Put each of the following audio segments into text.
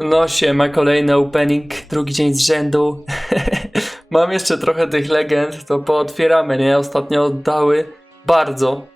No siema, kolejny opening, drugi dzień z rzędu. Mam jeszcze trochę tych legend, to pootwieramy, nie? Ostatnio oddały bardzo,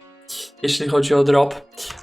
jeśli chodzi o drop.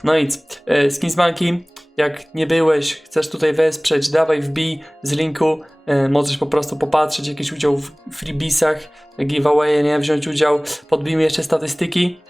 No nic, e, Skinsmanki, jak nie byłeś, chcesz tutaj wesprzeć, dawaj wbij z linku, e, możesz po prostu popatrzeć, jakiś udział w freebisach, giveaway, nie? Wziąć udział, podbijmy jeszcze statystyki.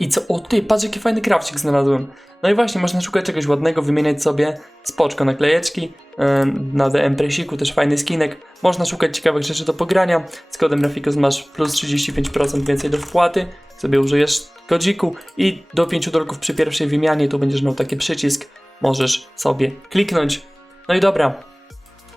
I co? O ty, patrz jaki fajny krawcik znalazłem. No i właśnie, można szukać czegoś ładnego, wymieniać sobie spoczko naklejeczki, em, na DM Presiku też fajny skinek. Można szukać ciekawych rzeczy do pogrania. Z kodem Rafikos masz plus 35% więcej do wpłaty. Sobie użyjesz kodziku i do 5 dolków przy pierwszej wymianie tu będziesz miał taki przycisk. Możesz sobie kliknąć. No i dobra,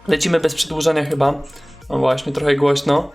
lecimy bez przedłużania chyba. No właśnie, trochę głośno.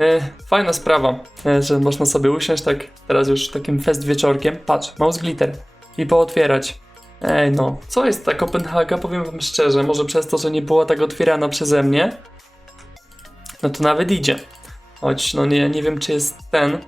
E, fajna sprawa, e, że można sobie usiąść tak teraz już takim fest wieczorkiem. Patrz, mouse glitter i pootwierać. Ej no, co jest ta Kopenhaga? Powiem wam szczerze, może przez to, że nie była tak otwierana przeze mnie, no to nawet idzie. Choć no nie, nie wiem czy jest ten.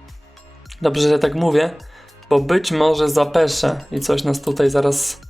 Dobrze, że tak mówię, bo być może zapeszę i coś nas tutaj zaraz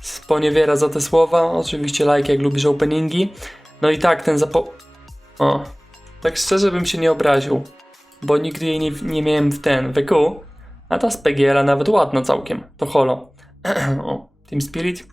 sponiewiera za te słowa. Oczywiście like jak lubisz openingi. No i tak, ten zapo... O, tak szczerze bym się nie obraził, bo nigdy jej nie, nie miałem w ten WQ, a ta z PGL-a nawet ładna całkiem, to holo. o, Team Spirit.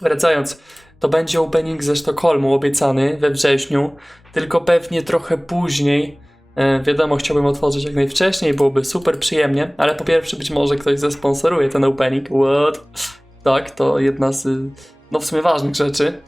Wracając, to będzie opening ze Sztokholmu obiecany we wrześniu, tylko pewnie trochę później. E, wiadomo, chciałbym otworzyć jak najwcześniej, byłoby super przyjemnie, ale po pierwsze być może ktoś zasponsoruje ten opening. What? Tak, to jedna z, no w sumie ważnych rzeczy.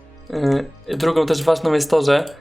E, drugą też ważną jest to, że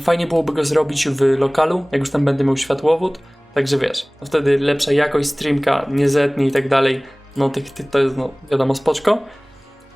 Fajnie byłoby go zrobić w lokalu, jak już tam będę miał światłowód. Także wiesz, no wtedy lepsza jakość streamka, nie zetnie i tak dalej. No tych, tych to jest, no wiadomo, spoczko.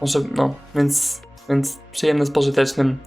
Może, no, więc, więc przyjemne z pożytecznym.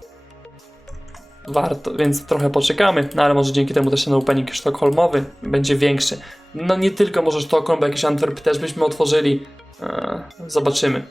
Warto, więc trochę poczekamy, no ale może dzięki temu też ten opening sztokholmowy będzie większy. No nie tylko może Sztokholm, bo jakiś Antwerp też byśmy otworzyli. E, zobaczymy.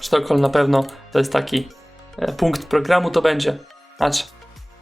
Sztokholm na pewno to jest taki e, punkt programu to będzie. Acz,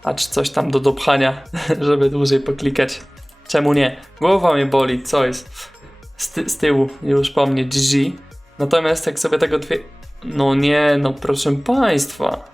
acz coś tam do dopchania, żeby dłużej poklikać. Czemu nie? Głowa mnie boli, co jest? Z, ty z tyłu już po mnie GG. Natomiast jak sobie tego dwie... No nie, no proszę państwa.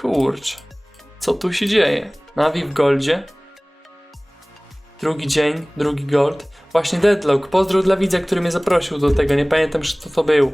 Kurcz. Co tu się dzieje? Navi w goldzie. Drugi dzień, drugi gold. Właśnie Deadlock. Pozdro dla widza, który mnie zaprosił do tego. Nie pamiętam, kto to był.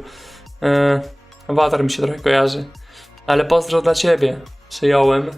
Eee, awatar mi się trochę kojarzy. Ale pozdro dla ciebie. Przyjąłem.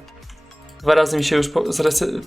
Dwa razy mi się już po,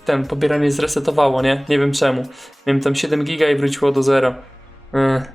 ten pobieranie zresetowało, nie? Nie wiem czemu. Miałem tam 7 giga i wróciło do zera.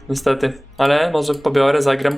Niestety. Ale może pobiorę, zagram.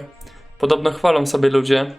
Podobno chwalą sobie ludzie.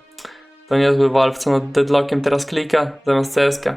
To niezły Valve, co nad deadlockiem teraz klika zamiast CS-ka.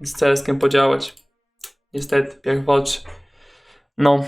Z CS-kiem podziałać. Niestety, jak w. No.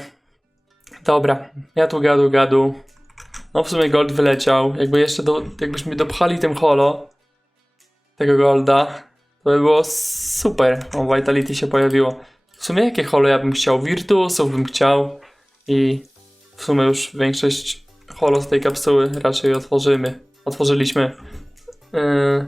Dobra. Ja tu gadu gadu. No w sumie gold wyleciał. Jakby jeszcze do, jakbyśmy dopchali tym holo, tego golda, to by było super. O, Vitality się pojawiło. W sumie jakie holo ja bym chciał? Virtuosów bym chciał i w sumie już większość holo z tej kapsuły raczej otworzymy. Otworzyliśmy. Yy,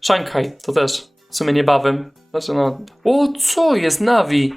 Shanghai to też w sumie niebawem. Znaczy no... O, co jest Navi?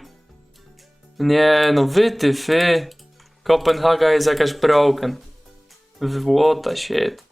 Nie, no wy ty, fy. Kopenhaga jest jakaś broken. Włota shit.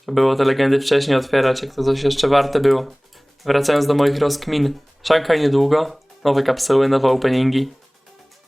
Trzeba było te legendy wcześniej otwierać, jak to coś jeszcze warte było. Wracając do moich rozkmin. Shanghai niedługo. Nowe kapsuły, nowe openingi.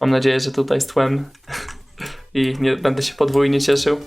Mam nadzieję, że tutaj z tłem. I nie będę się podwójnie cieszył.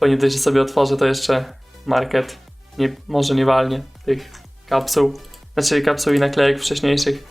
Bo nie dość, że sobie otworzę, to jeszcze market. Nie, może nie walnie tych kapsuł. Znaczy kapsuł i naklejek wcześniejszych.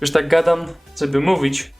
Już tak gadam, żeby mówić.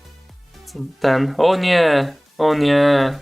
Ten. O nie! O nie!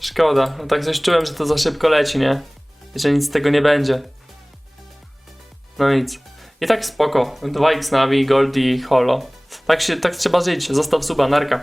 Szkoda. No tak coś czułem, że to za szybko leci, nie? Że nic z tego nie będzie. No nic. I tak spoko. 2x Navi, Goldie, Holo. Tak się, tak trzeba żyć. Zostaw suba, narka.